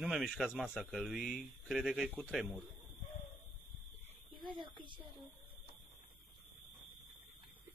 Nu mai mișcați masa, că lui crede că e cu tremur. Îi văd ochișorul.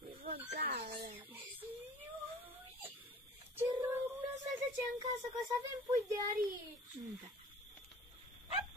Îi văd gara. Ce rog, nu să duce în casă, că o să avem pui de arici. Da.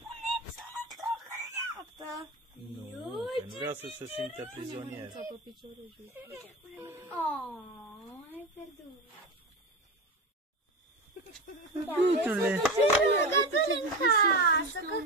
Punem să mă într-o grădată. Nu, că nu vrea să se simtă prizonier. Ța pe piciorul jos. Oh, ai pierdut. Iubitule! Rugături în casă, că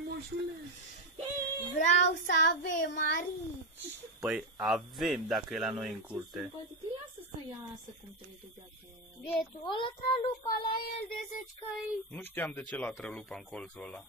vreau să avem arici. Păi avem dacă e la noi în curte. Simpatic, lasă să iasă cum trebuie de acolo. Bietul ăla tralupa la el de zeci căi. Nu știam de ce l-a trălupa în colțul ăla.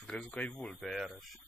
Am crezut că e vulpe iarăși.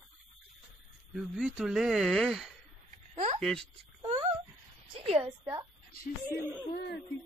Iubitule, ești... ce e ăsta? Ce simpatic!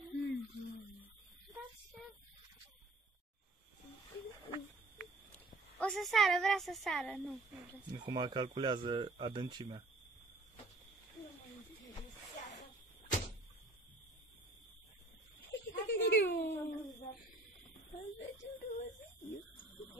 O să sară, vrea să sară, nu. nu vrea. Acum calculează adâncimea.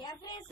Ia vezi,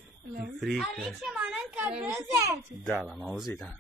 E frică. arici mănâncă brâze. Da, l-am auzit, da.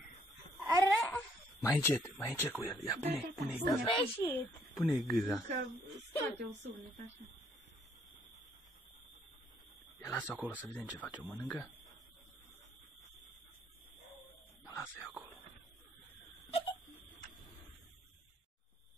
Ară, Mai încet, mai încet cu el. Ia, pune, pune gâza. sfârșit. Pune gâza. Că scoate un sunet așa. Ia lasă acolo să vedem ce face. O mănâncă? Lasă-i acolo.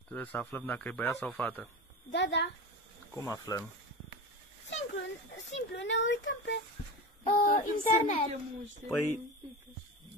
Trebuie să aflăm dacă e băiat sau fată. Da, da. Cum aflăm? Simplu, simplu, ne uităm pe uh, internet. Păi,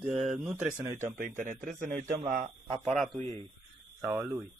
de, nu trebuie să ne uităm pe internet, trebuie să ne uităm la aparatul ei sau al lui.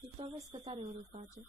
Tu vezi că tare urât face.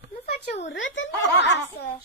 Nu face urât, nu lasă.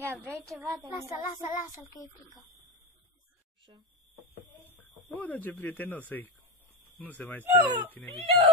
Ia, vrei ceva de Lasă, lasă, lasă-l că e frică. Așa. O, dar ce prietenos e. Nu se mai sperie de tine, Victor.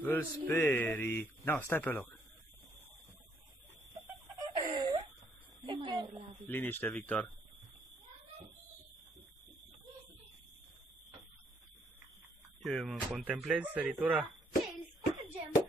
Îl sperii. Nu, stai pe loc. Nu mai urla, Vic. Liniște, Victor. Ce, mă contemplezi săritura? Ce, îl spargem?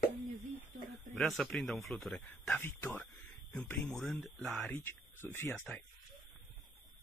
Doamne, Victor, apre- Vrea să prindă un fluture. Da, Victor, în primul rând, la arici, fii stai.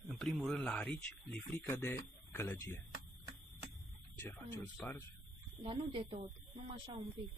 În primul rând, la arici, li frică de călăgie. Ce faci, îl spargi? Dar nu de tot, numai așa un pic.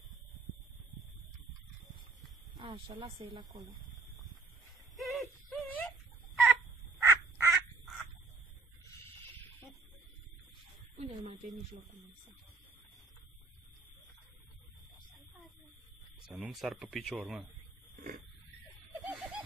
Așa, lasă-l acolo. Pune-l mai pe mijlocul masei. Să nu-mi sar pe picior, mă.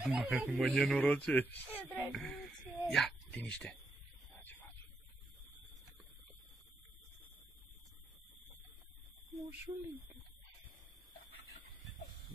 mă, mă nenorocești. Ce drăguțe. Ia, liniște. Ia, ce faci? Moșulică.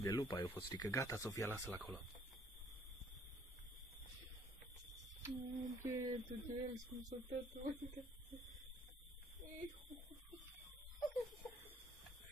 De lupa eu fost frică. Gata, Sofia, lasă-l acolo. Bietul de el, cum să tot uite.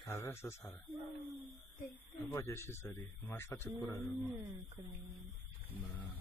Ar vrea să sară. Nu poate și sări. Nu aș face curaj. acum. Mm, că nu- Da.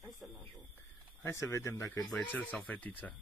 Hai să-l ajut. Hai să vedem dacă e băiețel sau fetiță.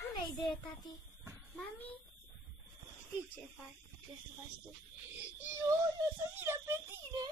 Bună idee, tati. Mami, știi ce faci? Ce să faci tu? Eu o să vină pe tine.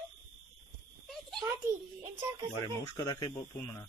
Tati, încearcă Oare să mă vezi. ușcă dacă e bă- pe mâna?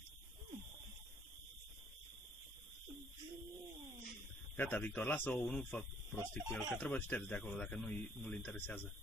Gata, Victor, lasă-o, nu fă prostii cu el, că trebuie șters de acolo dacă nu-i, nu-l interesează.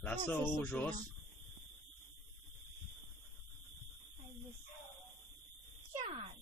Lasă-o Lasă-o, jos. Sofia. Hai, vezi. Chiar.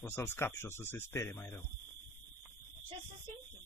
O să-l scap și o să se sperie mai rău. Și o să se întâmple.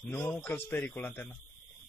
Nu, că-l sperii cu lanterna.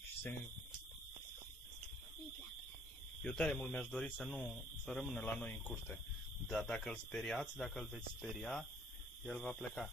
Și se... Eu tare mult mi-aș dori să nu, să rămână la noi în curte. Dar dacă îl speriați, dacă îl veți speria, el va pleca.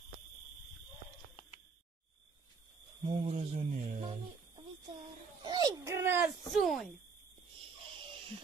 Mă răzunier. Mami, Victor. Nu-i grăsun.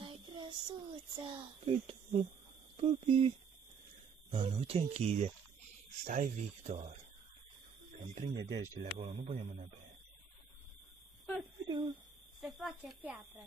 Ai grăsuță. Păi tu, pupi. Nu, nu te închide. Stai, Victor. Când prinde degetele acolo, nu pune mâna pe el. Se face piatră.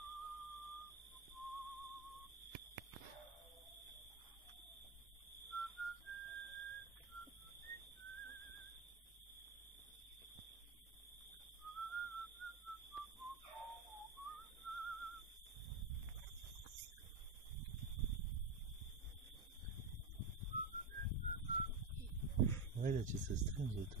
Uite ce se strânge tu.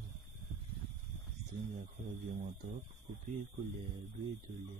Strânge acolo biomotoc, pupicule, bietule.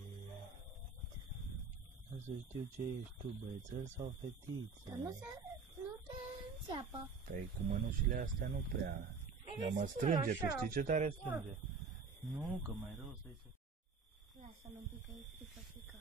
Nu să știu ce ești tu, băiețel sau fetiță. Dar nu, se, nu te înțeapă. Păi cu mănușile astea nu prea. Haide Dar mă să fie strânge, tu așa. știi ce tare strânge? Nu, că mai rău să-i se... Lasă-l un pic că e frică, frică.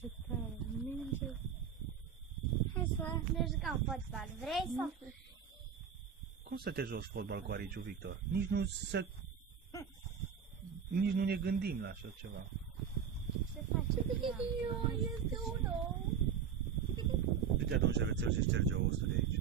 Ce tare. Minge. Hai să ne jucăm fotbal. Vrei să... Cum să te joci fotbal cu Ariciu, Victor? Nici nu să... Nici nu ne gândim la așa ceva. Se face Eu, este un ou. Du-te atunci șervețel și șterge ostul de aici.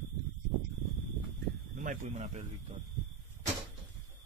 Nu mai pui mâna pe el, Victor.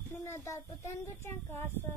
Bine, dar putem duce în casă.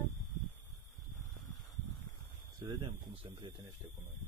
Să vedem cum se împrietenește cu noi.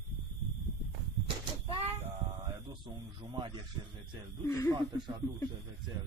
După Da, ai adus un jumătate de șervețel. Du-te, fată, și adu șervețel.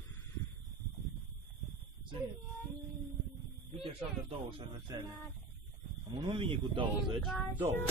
Ține. Du-te și adă două șervețele. Am nu vine cu 20, două.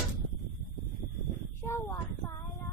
Și o afară.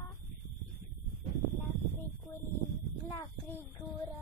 La frigurin, la frigură.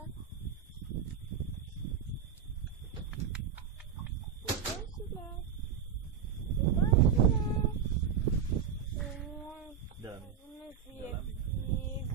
Nu Da, fie la mine. frig.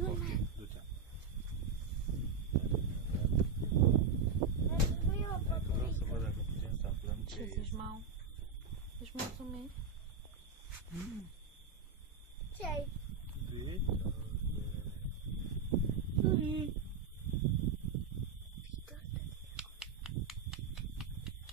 Nu mai. du-te. Nu e o Dacă vreau să păpurică. văd dacă putem să aflăm ce Ce e. zici, mau? Ești mulțumit? Ce ai? Victor.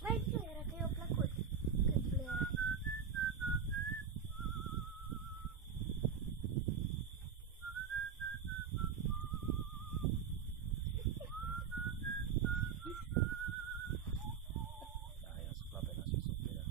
Mai fluieră, că i-a plăcut. Când fluierai. Da, i-am suflat pe nas și suspira.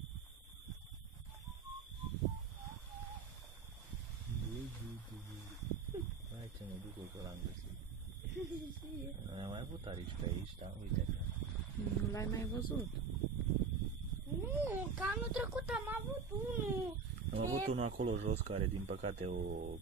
Hai ce mă duc eu că l-am găsit. Noi am mai avut arici pe aici, dar uite că... Nu l-ai mai văzut. Nu, că anul trecut am avut unul. Am avut unul acolo jos care din păcate o...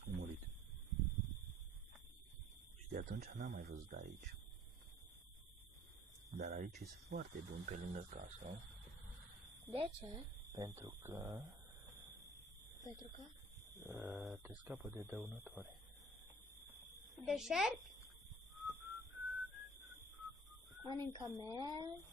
a murit. Și de atunci n-am mai văzut aici. Dar aici sunt foarte bun pe lângă casă, De ce? pentru că Pentru că? uh, te scapă de dăunătoare. De șerpi? Mănâncă melci,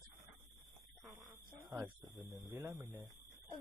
carace. Hai să vedem, vii la mine.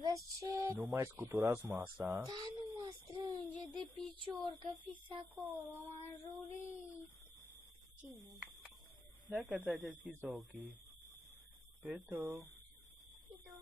Vezi ce? Nu mai scuturați masa. Da, nu mă strânge de picior, că fiți acolo, m-a înjurit. Cine? Dacă ți-ai deschis ochii, pe tu. Fido.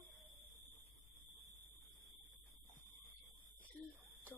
Fidor.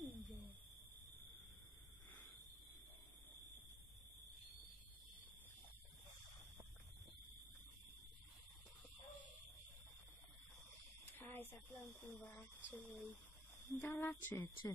Unde? Hai să aflăm cumva ce vrei. Dar la ce? Ce?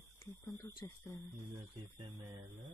Pentru ce strână? Dacă e femeie,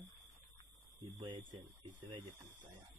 e băiețel, îi se vede puta aia.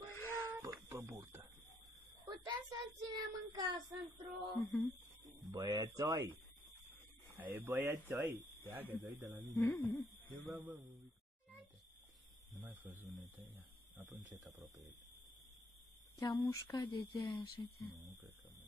Băiat, Pe, pe burtă. putem să-l ținem în casă într-o... Mhm. Băiețoi! Ai băiețoi! Ia că se uită la mine. Ce bă, bă, uite. Nu mai fă zunete, ia. Apoi încet apropie. Te-a mușcat de de așa de... Nu, cred că mușcă.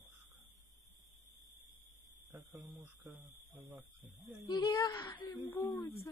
Dacă îl mușcă, îl vaccin. Ia, ia. Ia, limbuță!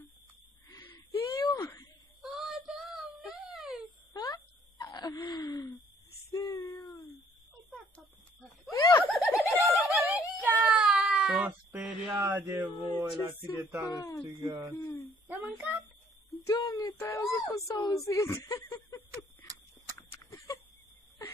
Iu! O, doamne! Ha? Serios! S-o speriat de voi la cât de tare fac? strigat. Te-a mâncat? Doamne, tu ai auzit cum s-a auzit?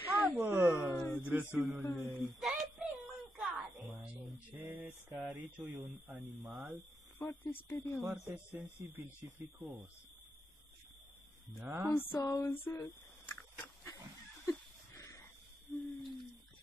Hai mă, grăsunule. Dai prin mâncare. Mai încet, că ariciul e un animal Foarte sperios. foarte sensibil și fricos. Da? Cum s-a auzit?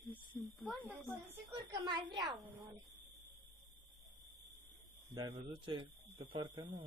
Ce simpatic. Bun, dar sunt sigur că mai vreau unul. Dar ai văzut ce? Că parcă nu,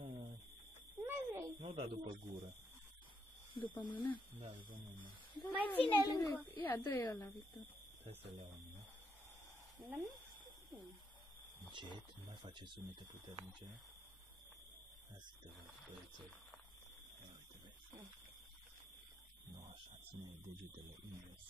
Nu mai vrei. nu da după gură. După mână? Da, după mână. Mai ține încă. Ia, dă-i ăla, Victor. Trebuie să le iau unul. Încet, nu mai face sunete puternice. Hai să te văd, băiețel. Ia uite, vezi. Nu așa, ține degetele invers.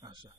Așa.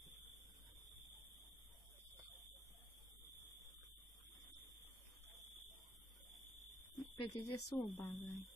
Pe degesul bagă.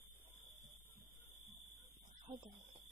Haide. Ești un pic.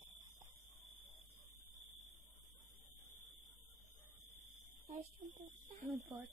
Nu pot.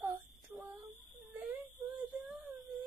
O, Doamne, o, Doamne.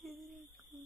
Ce dracu.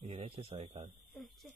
E rece sau e cald? Ce?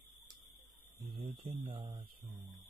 E rece nasul.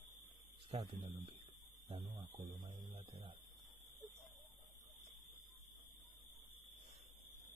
Scape-ne un pic. Dar nu acolo, mai e lateral.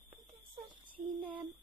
Putem să-l ținem.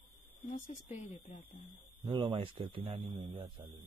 Nu se sperie prea tare. Nu l-a mai scărpinat nimeni în viața lui.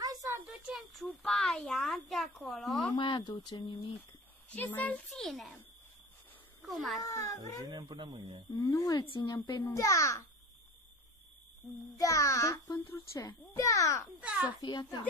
Hai să aducem ciupa aia de acolo Nu mai aduce nimic. și nu să-l mai... ținem. Cum ar fi? Îl ținem până mâine. Nu îl ținem pe nu. Da! Da! Dar pentru ce? Da! Sofia te Da!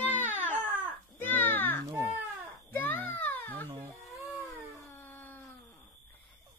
Da! Nu. Nu, nu, nu.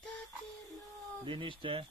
Da, te rog. Liniște.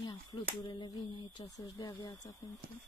Ia, fluturele vin aici să-și dea viața pentru...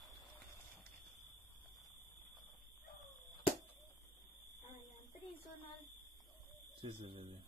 Am prins unul. Ce să vede?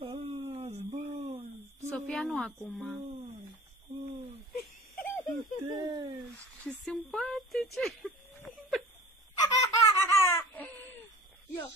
Ah, zbor, Sofia nu acum. Ce simpatice! Eu.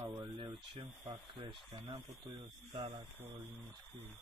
Aoleu, ce-mi fac ăștia? N-am putut eu sta acolo liniștit.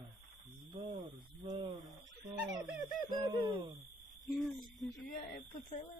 Ah, Zbor, zbor, zbor, zbor. E puțelă.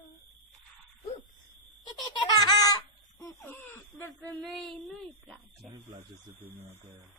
De femei nu-i place. Nu-i place să fie mâna pe el.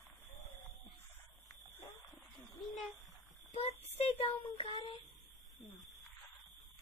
Bine, pot să-i dau mâncare? Nu.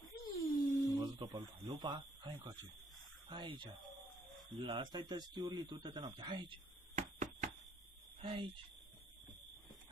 Am Vii. văzut-o pe lupa. Lupa, hai încoace. Hai aici. La asta-i tăschiurli tu toată noaptea. Hai aici. Hai aici.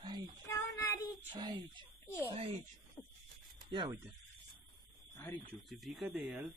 Hai aici. Ca un arici. Hai aici. E. Hai aici. Ia uite. Ariciu, ți frică de el?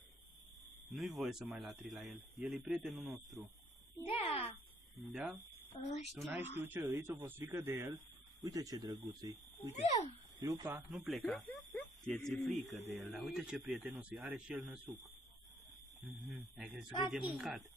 Nu-i voie să mai latri la el. El e prietenul nostru. Da. Da? Tu Ăștia. n-ai știut ce îi, ți-a fost frică de el? Uite ce drăguț e. Uite. Da. Lupa, nu pleca. Ție ți frică de el, dar uite ce prietenos e. Are și el năsuc. Mhm. Ai crezut că e de Tati. mâncat.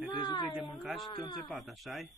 Ai crezut că e de mâncat și te-a înțepat, așa -i?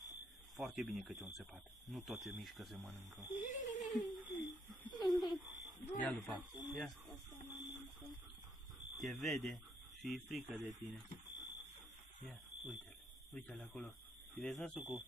Foarte bine că te-a înțepat. Nu tot ce mișcă se mănâncă. Ia, Lupa, ia. Te vede și e frică de tine. Ia, uite-le. Uite-le acolo. Și vezi năsucul?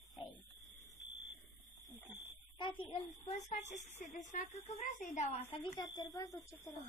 Tati, îl poți face să se desfacă că vreau să-i dau asta. Vita, te rog, duce te rog.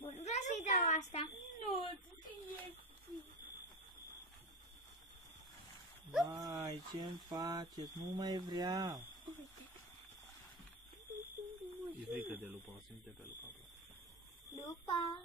Bun, vreau să-i dau asta. Nu, Vai, ce-mi faceți? Nu mai vreau. E frică de lupa, o simte pe lupa. bă. Lupa.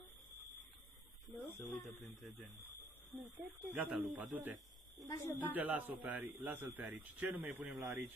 Lupa. Se uită printre geni. Nu te te Gata, lupa, du-te. Lasă-l Du-te, lasă-o pe Ari, lasă-l pe Arici. Ce nume îi punem la Arici?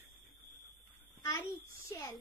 Aricel.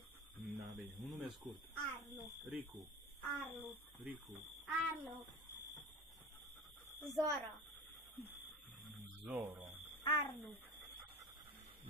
Da, bine, un nume scurt. Arlu. Ricu, Arlu. Ricu, Arlu. Zoro. Zoro, Arlu.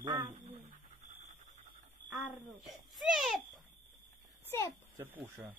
Bun, Arlu. Arlu. Țep. Țep. țepușă.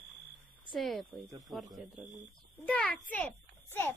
Țep, e Țepucă. foarte drăguț. Da, țep. Țep.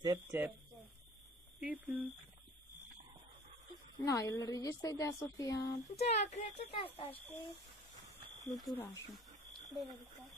Țep, țep. Na, el ridici să-i dea Sofia Da, cred tot asta știi. fluturașul. Bine, Victor.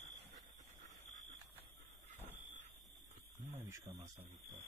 Nu mai mișca masa, Victor.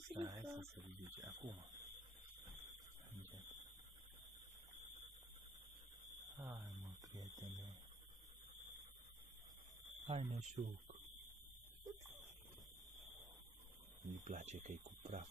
Stai, hai să se ridice. Acum. Încet. Hai, mă, prietene. Hai, neșuc. Îi place că e cu praf.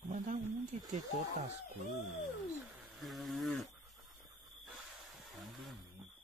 Mă, dar unde te tot ascunzi? Am glumit.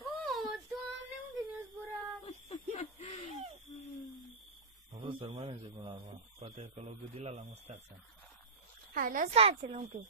Oh, doamne, unde mi-a zburat? Am vrut să-l mănânce până la urmă. Poate că l-a gâdit la mustață. Hai, lăsați-l un pic.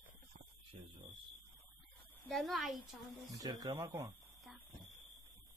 Și jos. Dar nu aici unde sunt. Încercăm acum?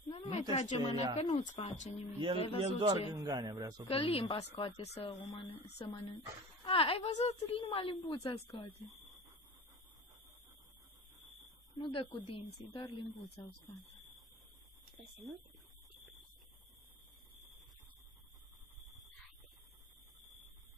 Nu, nu Nu mai te trage speria. mâna, că nu-ți face nimic. ai El, el văzut doar ce? gângania vrea să o Că prindă. limba scoate să o mănânc, să mănânc. A, ai văzut? Numai limbuța scoate. Nu dă cu dinții, doar limbuța o scoate. Ca să nu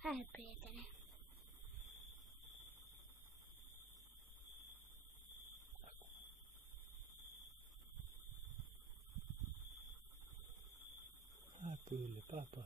Hai, prietene. Hai, puiule, papa.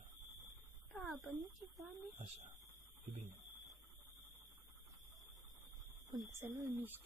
Papa, nu ce doamne? Așa, e bine. Bun, să nu-l miști.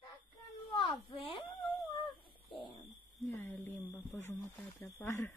Dacă nu avem, nu avem. Ia e limba pe jumătate afară.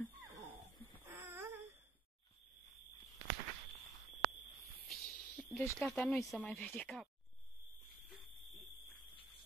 Deci gata, nu-i să mai vede cap.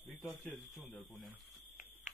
Victor, ce zici? Unde îl punem?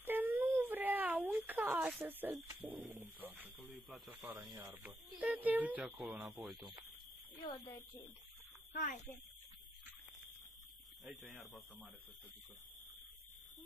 Dar nu vreau în casă să-l pun. În casă, că lui îi place afară în iarbă. Dă-te Du-te acolo înapoi tu. eu decid. Haide. Aici e iarba asta mare să se ducă.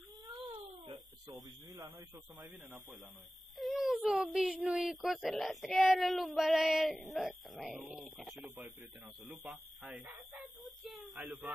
Nu. Că s-a obișnuit la noi și o să mai vină înapoi la noi. Nu s-o obișnuit că o să la triară lumba la el și nu o să mai Nu, că și lupa e prietenoasă. Lupa, hai. Asta ducem Hai, Lupa.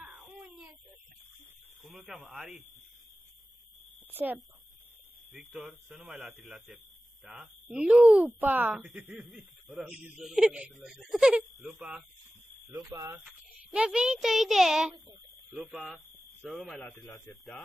La unde să... Cum îl cheamă? Ari? Țep. Victor, să nu mai latri la țep. Da? Lupa. Victor, am zis să nu mai latri la țep. Lupa, Lupa, Mi-a venit o idee. Lupa, să nu mai latri la țep, da?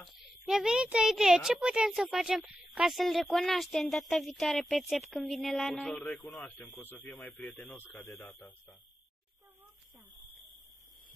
Mi-a venit o idee. Da? Ce putem să facem ca să-l recunoaștem data viitoare pe țep când vine la O noi? să-l recunoaștem, că o să fie mai prietenos ca de data asta.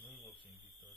Nu-l vopsim, Victor.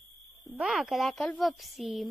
Ba, că dacă îl vopsim,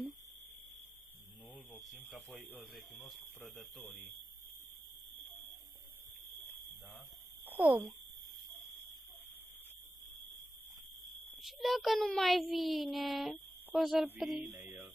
Nu-l vopsim, că apoi îl recunosc prădătorii. Da? cum? Și dacă nu mai vine, că o să-l prind. Vine el.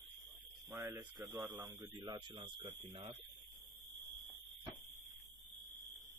Mai ales că doar l-am gâdilat și l-am scărtinat.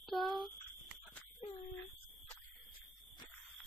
Da. Mm.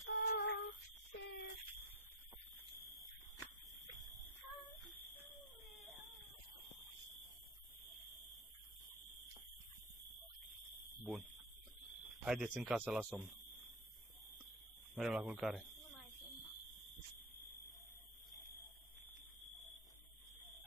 Ah, țep. Bun. Haideți în casă la somn. Merem la culcare.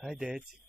Haideți.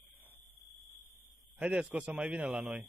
Haideți că o să mai vină la noi.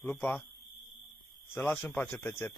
Lupa, să lași în pace pe țep.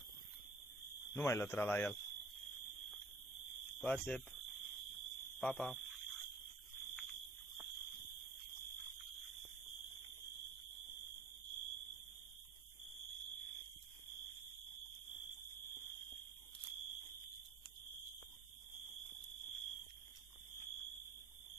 Nu mai lătra la el. Pa, țep. Pa, pa.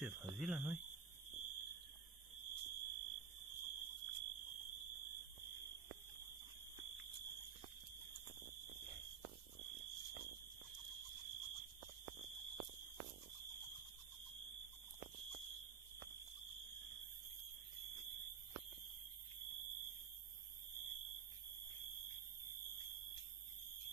Ce faci? Vii la noi?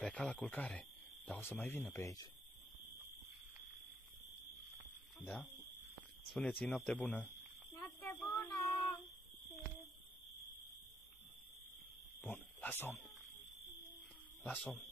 Plecat la culcare, dar o să mai vină pe aici. Da? Spuneți-i noapte bună. Noapte bună! Bun, la somn. La somn.